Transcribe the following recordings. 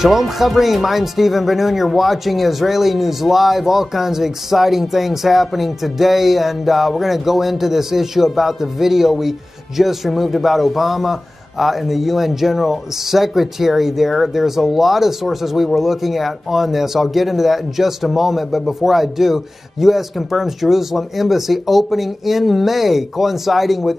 Shalom Chavrim, I'm Stephen Ben-Nun. You're watching Israeli News Live. All kinds of exciting things happening today, and uh, we're going to go into this issue about the video we just removed about Obama uh, and the UN General Secretary there. There's a lot of sources we were looking at on this. I'll get into that in just a moment, but before I do, U.S. confirms Jerusalem embassy opening in May, coinciding with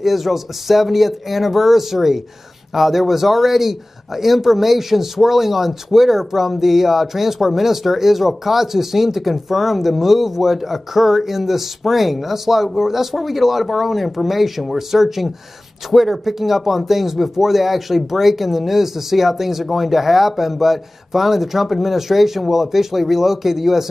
Israel's 70th anniversary. Uh, there was already uh, information swirling on Twitter from the uh, transport minister Israel Katz, who seemed to confirm the move would occur in the spring. That's like, that's where we get a lot of our own information. We're searching Twitter, picking up on things before they actually break in the news to see how things are going to happen. But finally, the Trump administration will officially relocate the U.S.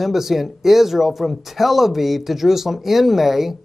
Embassy in Israel from Tel Aviv to Jerusalem in May.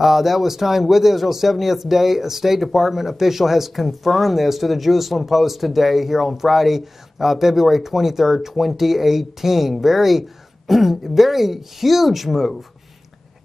Uh, that was timed with Israel's 70th day. A State Department official has confirmed this to the Jerusalem Post today, here on Friday, uh, February 23rd, 2018. Very, very huge move.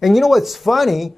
And you know what's funny?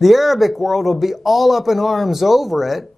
The Arabic world will be all up in arms over it,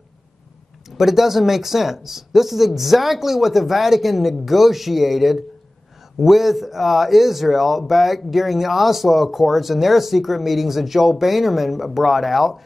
but it doesn't make sense. This is exactly what the Vatican negotiated with uh, Israel back during the Oslo Accords and their secret meetings that Joel Bainerman brought out.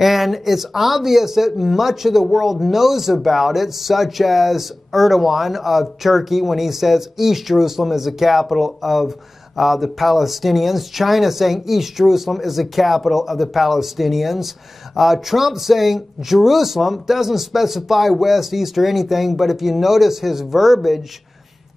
And it's obvious that much of the world knows about it, such as Erdogan of Turkey when he says East Jerusalem is the capital of uh, the Palestinians. China saying East Jerusalem is the capital of the Palestinians. Uh, Trump saying Jerusalem doesn't specify West, East, or anything, but if you notice his verbiage,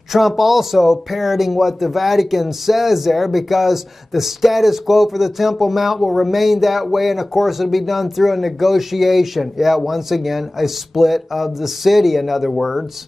Trump also parroting what the Vatican says there because the status quo for the Temple Mount will remain that way, and of course it'll be done through a negotiation. Yeah, once again, a split of the city, in other words.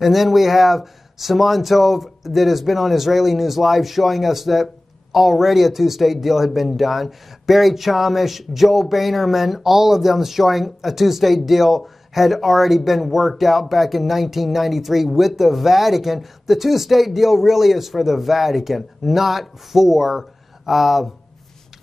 And then we have Simon Tov that has been on Israeli News Live showing us that already a two-state deal had been done. Barry Chamish, Joel Bainerman, all of them showing a two-state deal had already been worked out back in 1993 with the Vatican. The two state deal really is for the Vatican, not for uh,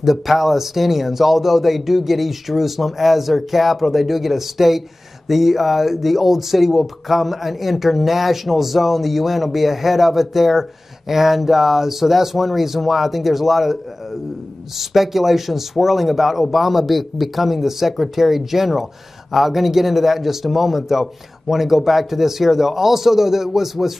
the Palestinians. Although they do get East Jerusalem as their capital, they do get a state. The, uh, the old city will become an international zone. The UN will be ahead of it there. And uh, so that's one reason why I think there's a lot of uh, speculation swirling about Obama be becoming the Secretary General. I'm uh, going to get into that in just a moment, though. Want to go back to this here, though. Also, though, that was what's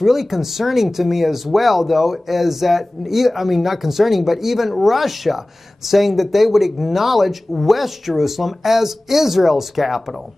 really concerning to me as well, though, is that I mean, not concerning, but even Russia saying that they would acknowledge West Jerusalem as Israel's capital.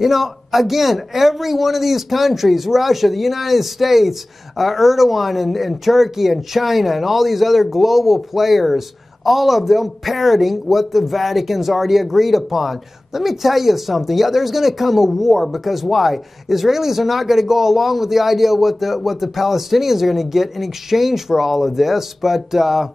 You know, again, every one of these countries, Russia, the United States, uh, Erdogan and, and Turkey and China and all these other global players, all of them parroting what the Vatican's already agreed upon. Let me tell you something. Yeah, there's going to come a war because why? Israelis are not going to go along with the idea of what the what the Palestinians are going to get in exchange for all of this, but uh,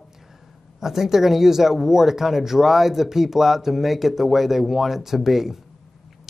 I think they're going to use that war to kind of drive the people out to make it the way they want it to be.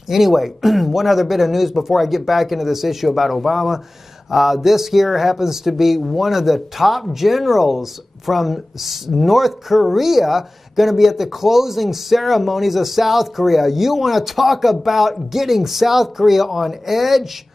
Anyway, one other bit of news before I get back into this issue about Obama. Uh, this here happens to be one of the top generals from North Korea going to be at the closing ceremonies of South Korea. You want to talk about getting South Korea on edge?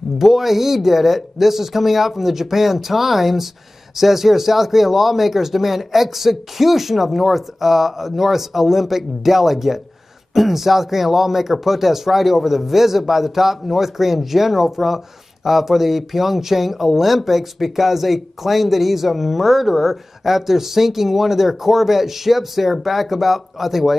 Boy, he did it. This is coming out from the Japan Times. Says here, South Korean lawmakers demand execution of North uh, North's Olympic delegate. South Korean lawmaker protests Friday over the visit by the top North Korean general from uh, for the Pyeongchang Olympics because they claim that he's a murderer after sinking one of their Corvette ships there back about, I think, what,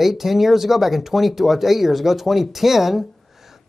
eight, ten years ago? Back in 20, what, eight years ago, 2010.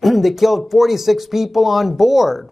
they killed 46 people on board.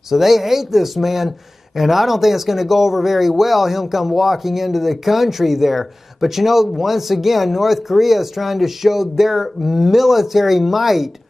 So they hate this man. And I don't think it's going to go over very well, him come walking into the country there. But you know, once again, North Korea is trying to show their military might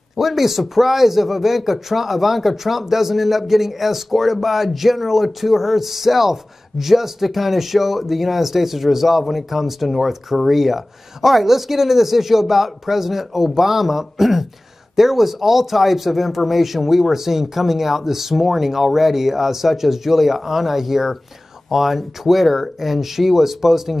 I wouldn't be surprised if Ivanka Trump, Ivanka Trump doesn't end up getting escorted by a general or two herself just to kind of show the United States' resolve when it comes to North Korea. All right, let's get into this issue about President Obama. there was all types of information we were seeing coming out this morning already, uh, such as Julia Anna here on Twitter, and she was posting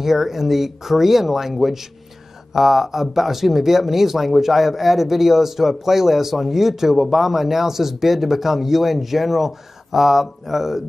here in the Korean language uh, about, excuse me, Vietnamese language, I have added videos to a playlist on YouTube. Obama announces bid to become UN General uh, uh,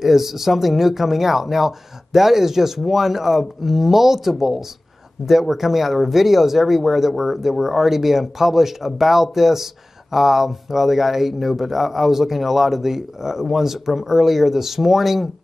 is something new coming out. Now, that is just one of multiples that were coming out. There were videos everywhere that were that were already being published about this. Uh, well, they got eight new, but I, I, was looking at a lot of the uh, ones from earlier this morning,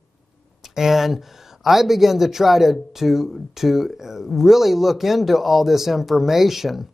and I began to try to to to uh, really look into all this information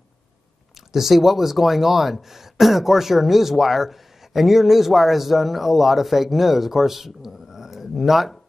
to see what was going on. of course, you're a newswire, and YourNewsWire has done a lot of fake news. Of course, uh, not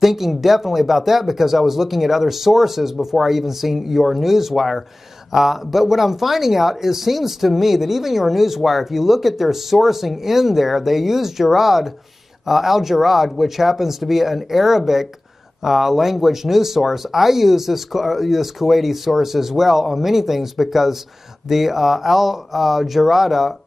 thinking definitely about that because I was looking at other sources before I even seen YourNewsWire. Uh, but what I'm finding out, it seems to me that even YourNewsWire, if you look at their sourcing in there, they use Jarad, uh, Al Jarad, which happens to be an Arabic uh, language news source. I use this uh, this Kuwaiti source as well on many things because the uh, Al uh, Jarada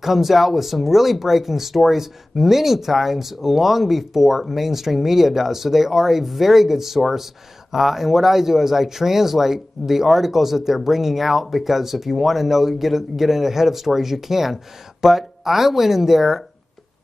comes out with some really breaking stories many times long before mainstream media does. So they are a very good source. Uh, and what I do is I translate the articles that they're bringing out because if you want to know, get, a, get in ahead of stories, you can. But I went in there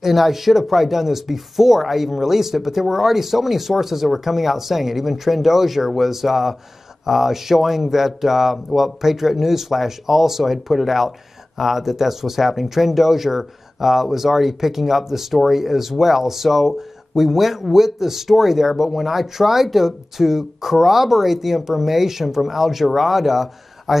and I should have probably done this before I even released it, but there were already so many sources that were coming out saying it. Even Trent Dozier was uh, uh, showing that, uh, well, Patriot Newsflash also had put it out uh, that that's what's happening. Trent Dozier uh, was already picking up the story as well. So we went with the story there, but when I tried to, to corroborate the information from Al Jarida, I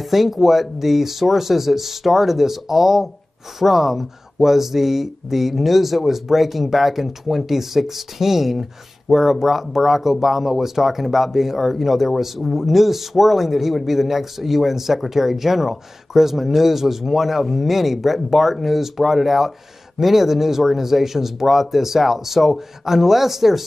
think what the sources that started this all from was the, the news that was breaking back in 2016 where Barack Obama was talking about being, or, you know, there was news swirling that he would be the next UN Secretary General. Charisma News was one of many. Breitbart News brought it out. Many of the news organizations brought this out. So, unless there's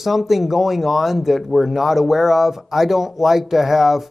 something going on that we're not aware of, I don't like to have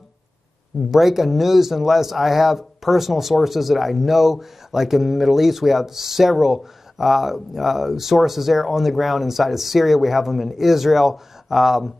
break a news unless I have personal sources that I know. Like in the Middle East, we have several uh, uh, sources there on the ground inside of Syria. We have them in Israel. Um,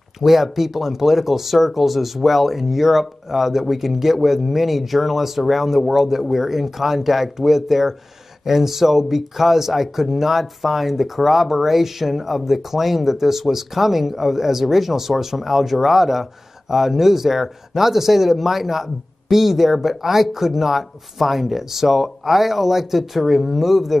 we have people in political circles as well in Europe uh, that we can get with, many journalists around the world that we're in contact with there. And so, because I could not find the corroboration of the claim that this was coming as original source from Al Jarida uh, news there, not to say that it might not be there, but I could not find it. So I elected to remove the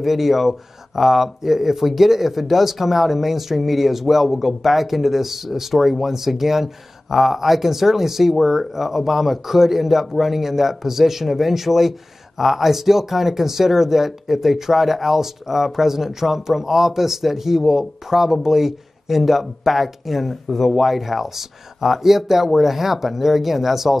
video. Uh, if we get it, if it does come out in mainstream media as well, we'll go back into this uh, story once again. Uh, I can certainly see where uh, Obama could end up running in that position eventually. Uh, I still kind of consider that if they try to oust uh, President Trump from office, that he will probably end up back in the White House. Uh, if that were to happen, there again, that's all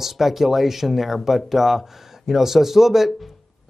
speculation there. But, uh, you know, so it's a little bit,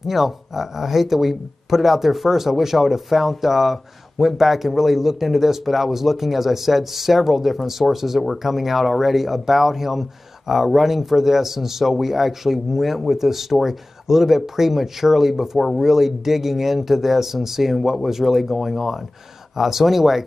you know, I, I, hate that we put it out there first. I wish I would have found, uh, went back and really looked into this, but I was looking, as I said, several different sources that were coming out already about him. Uh, running for this, and so we actually went with this story a little bit prematurely before really digging into this and seeing what was really going on. Uh, so, anyway,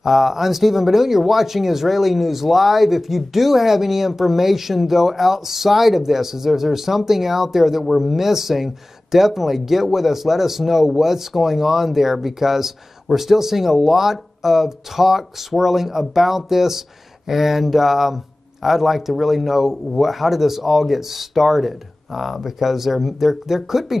uh, I'm Stephen Ben-Nun. You're watching Israeli News Live. If you do have any information, though, outside of this, is there, is there something out there that we're missing, definitely get with us. Let us know what's going on there because we're still seeing a lot of talk swirling about this. And um, I'd like to really know what, how did this all get started uh, because there, there, there could be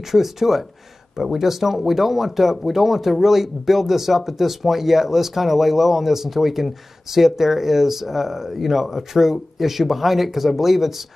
truth to it. But we just don't we don't want to we don't want to really build this up at this point yet. Let's kind of lay low on this until we can see if there is uh, you know a true issue behind it because I believe it's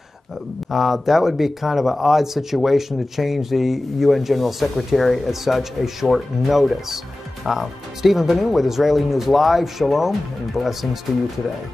uh, that would be kind of an odd situation to change the UN General Secretary at such a short notice. Uh, Stephen Ben-Nun with Israeli News Live. Shalom and blessings to you today.